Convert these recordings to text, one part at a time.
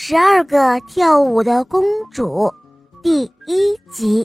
十二个跳舞的公主，第一集。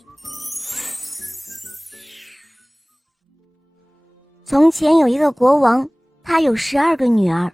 从前有一个国王，他有十二个女儿，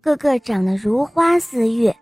个个长得如花似玉，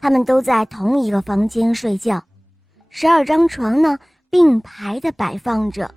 他们都在同一个房间睡觉，十二张床呢并排的摆放着。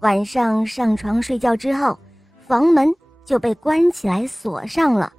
晚上上床睡觉之后，房门就被关起来锁上了。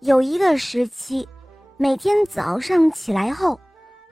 有一个时期。每天早上起来后，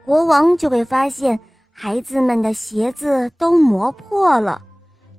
国王就会发现孩子们的鞋子都磨破了，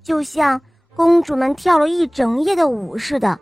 就像公主们跳了一整夜的舞似的。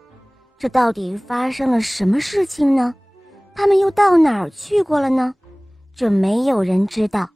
这到底发生了什么事情呢？他们又到哪儿去过了呢？这没有人知道。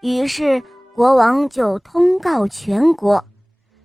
于是国王就通告全国，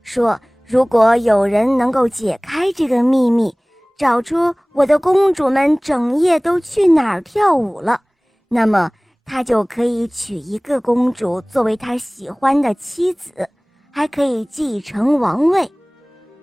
说如果有人能够解开这个秘密。找出我的公主们整夜都去哪儿跳舞了，那么他就可以娶一个公主作为他喜欢的妻子，还可以继承王位。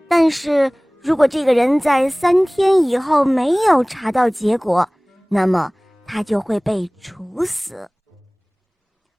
但是如果这个人在三天以后没有查到结果，那么他就会被处死。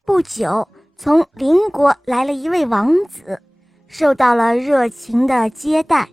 不久，从邻国来了一位王子，受到了热情的接待。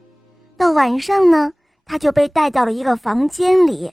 到晚上呢？他就被带到了一个房间里，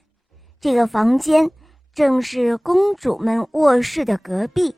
这个房间正是公主们卧室的隔壁。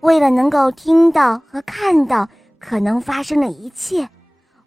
为了能够听到和看到可能发生的一切，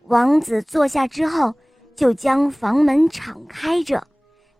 王子坐下之后就将房门敞开着，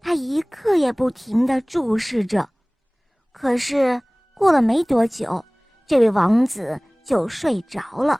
他一刻也不停地注视着。可是过了没多久，这位王子就睡着了。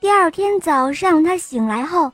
第二天早上，他醒来后。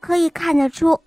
可以看得出，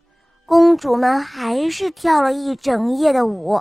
公主们还是跳了一整夜的舞，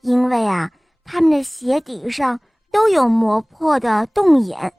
因为啊，她们的鞋底上都有磨破的洞眼。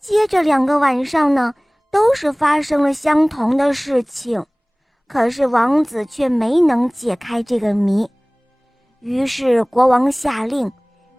接着两个晚上呢，都是发生了相同的事情，可是王子却没能解开这个谜。于是国王下令，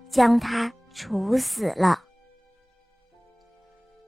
将他处死了。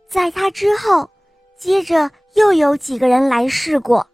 在他之后。接着又有几个人来试过，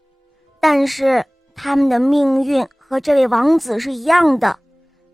但是他们的命运和这位王子是一样的，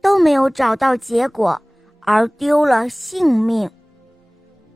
都没有找到结果，而丢了性命。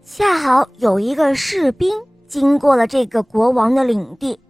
恰好有一个士兵经过了这个国王的领地，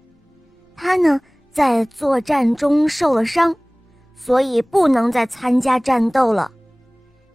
他呢在作战中受了伤，所以不能再参加战斗了。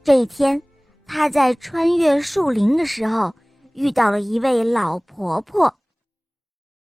这一天，他在穿越树林的时候。遇到了一位老婆婆，